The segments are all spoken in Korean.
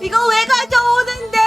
이거 왜 가져오는데?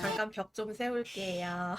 잠깐 벽 좀 세울게요.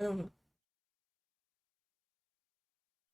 음.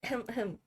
흠흠.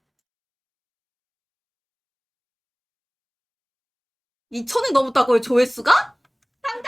2천이 넘었다고요, 조회수가?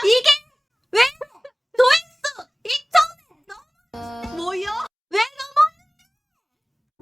이게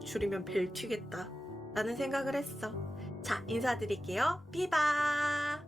줄이면 벨 튀겠다. 라는 생각을 했어. 자, 인사드릴게요. 삐바.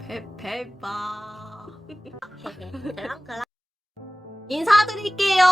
배, 배바. 인사드릴게요.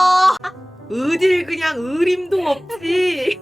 어딜 그냥 의림도 없지.